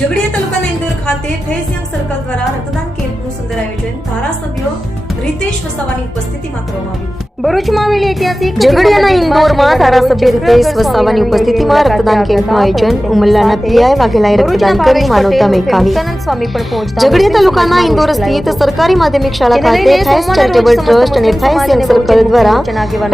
ઝઘડિયા તાલુકાના ઇન્દોર ખાતે ફેઝ યંગ સર્કલ દ્વારા રક્તદાન કેમ્પનું સુંદર આયોજન ધારાસભ્યો રીતેશ વસાવાની ઉપસ્થિતિમાં કરવામાં આવ્યું. ભરૂચમાં આવેલી ઐતિહાસિક ઝઘડિયાના ઇન્દોરમાં ધારાસભ્ય રીતેશ વસાવાની ઉપસ્થિતિમાં રક્તદાન કેમ્પનું આયોજન ઉમલ્લાના પીઆઈ વાઘેલાએ રક્તદાન કરી માનવતા મેકાવી સ્વામી પણ પહોંચતા ઝઘડિયા તાલુકાના ઇન્દોર સ્થિત સરકારી માધ્યમિક શાળા ખાતે ચેરિટેબલ ટ્રસ્ટ અને યંગ સર્કલ દ્વારા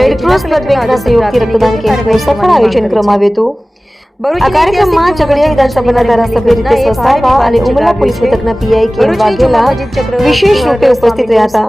રેડક્રોસ બ્લડ બેંકના સહયોગથી રક્તદાન કેમ્પનું સફળ આયોજન કરવામાં આવ્યું હતું. આ કાર્યક્રમમાં ઝઘડિયા વિધાનસભાના ધારાસભ્ય રીતેશ વસાવા અને ઉમરા પોલીસ મથકના પીઆઈ કે વાઘેલા વિશેષ રૂપે ઉપસ્થિત રહ્યા હતા.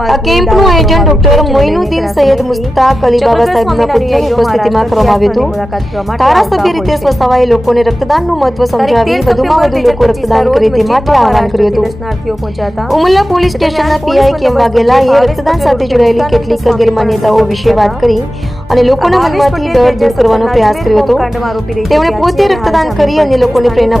આ કેમ્પનું આયોજન ડોક્ટર મોઇનુદ્દીન સૈયદ મુસ્તાક અલી બાબા સાહેબના પુત્રની ઉપસ્થિતિમાં કરવામાં આવ્યું હતું. ધારાસભ્ય રીતે વસાવાએ લોકોને રક્તદાનનું મહત્વ સમજાવી વધુમાં વધુ લોકો રક્તદાન કરે તે માટે આહવાન કર્યું હતું. ઉમલા પોલીસ સ્ટેશનના પીઆઈ કેમ વાઘેલાએ રક્તદાન સાથે જોડાયેલી કેટલીક ગેરમાન્યતાઓ વિશે વાત કરી અને લોકોના મનમાંથી ડર દૂર કરવાનો પ્રયાસ કર્યો હતો તેમણે પોતે રક્તદાન કરી અને લોકોને પ્રેરણા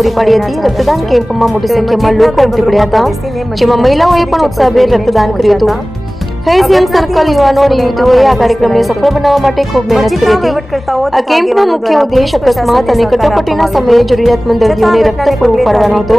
પૂરી પાડી હતી. રક્તદાન કેમ્પમાં મોટી સંખ્યામાં લોકો ઉમટી પડ્યા હતા જેમાં મહિલાઓએ પણ ઉત્સાહભેર રક્તદાન કર્યું હતું. ફેઝ યંગ સર્કલ યુવાનો અને યુવતીઓએ આ કાર્યક્રમને સફળ બનાવવા માટે ખૂબ મહેનત કરી હતી. આ કેમ્પનો મુખ્ય ઉદ્દેશ અકસ્માત અને કટોકટીના સમયે જરૂરિયાતમંદ દર્દીઓને રક્ત પૂરું પાડવાનો હતો.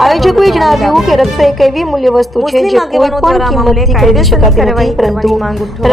આયોજકોએ જણાવ્યું કે રક્ત એક એવી મૂલ્ય વસ્તુ છે જે કોઈ પણ કિંમતથી ખરીદી શકાતી નથી પરંતુ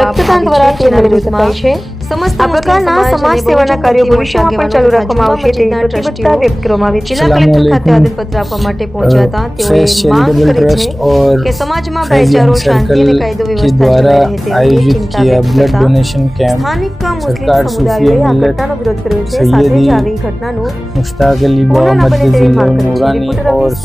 રક્તદાન દ્વારા તે મેળવી શકાય છે. સમસ્ત આ પ્રકારના સમાજ સેવાના કાર્યો ભવિષ્યમાં પણ ચાલુ રાખવામાં આવશે તેવી પ્રતિબદ્ધતા વ્યક્ત કરવામાં આવી છે જિલ્લા કલેક્ટર ખાતે આવેદનપત્ર આપવા માટે પહોંચ્યા હતા તેઓએ फेस માંગ चैरिटेबल કરી ट्रस्ट છે और કે સમાજમાં फैज ભાઈચારો यंग શાંતિ અને सर्कल કાયદો के વ્યવસ્થા द्वारा જળવાઈ રહે તેની आयोजित ચિંતા किया વ્યક્ત ब्लड કરતા डोनेशन कैंप સ્થાનિક મુસ્લિમ સરકાર સમુદાયોએ આ સુફી ઘટનાનો વિરોધ કર્યો છે સાથે સૈયદી જ આવી ઘટનાનું मुश्ताक अली पुनः मोहम्मद न बने तेरी जिल्ला मांग करें। नूरानी रिपोर्टर और रफीक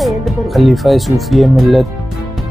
सैयद भरूच। खलीफा सूफी मिल्लत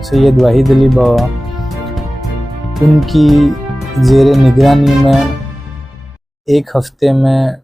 सैयद वाहिद अली बाबा उनकी जेर निगरानी में एक हफ़्ते में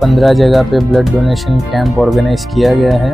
पंद्रह जगह पे ब्लड डोनेशन कैंप ऑर्गेनाइज किया गया है।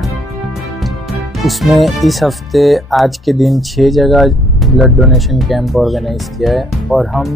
उसमें इस हफ़्ते आज के दिन छः जगह ब्लड डोनेशन कैंप ऑर्गेनाइज किया है और हम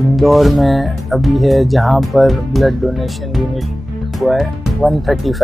इंदौर में अभी है जहाँ पर ब्लड डोनेशन यूनिट हुआ है 135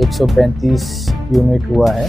135 यूनिट हुआ है।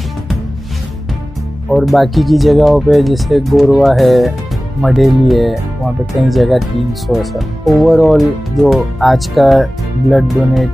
और बाकी की जगहों पे जैसे गोरवा है मडेली है वहाँ पे कई जगह तीन 300 ऐसा। ओवरऑल जो आज का ब्लड डोनेट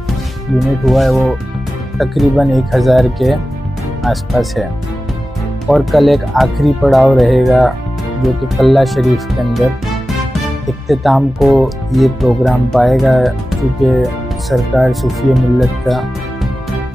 यूनिट हुआ है वो तकरीबन 1000 के आसपास है। और कल एक आखिरी पड़ाव रहेगा जो कि कल्ला शरीफ के अंदर। इख्ताम को ये प्रोग्राम पाएगा क्योंकि सरकार सूफी मिलत का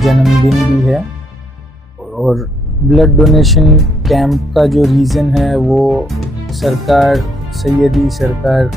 जन्मदिन भी है। और ब्लड डोनेशन कैंप का जो रीज़न है वो सरकार सैयदी सरकार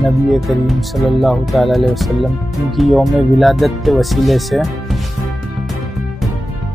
नबी करीम सल्लल्लाहु ताला अलैहि वसल्लम उनकी योम विलादत के वसीले से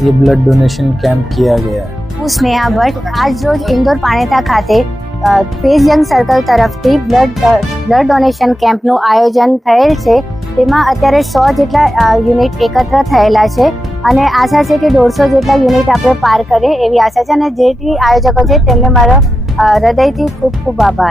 ये ब्लड डोनेशन कैंप किया गया है હું સ્નેહા ભટ્ટ આજ રોજ ઇન્દોર પાણેતા ખાતે અ, ફેઝ યંગ સર્કલ તરફથી બ્લડ અ, બ્લડ ડોનેશન કેમ્પનું આયોજન થયેલ છે તેમાં અત્યારે સો જેટલા અ, યુનિટ એકત્ર થયેલા છે અને આશા છે કે દોઢસો જેટલા યુનિટ આપણે પાર કરીએ એવી આશા છે અને જે બી આયોજકો છે તેમને મારો અ, હૃદયથી ખૂબ ખૂબ આભાર.